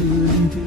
to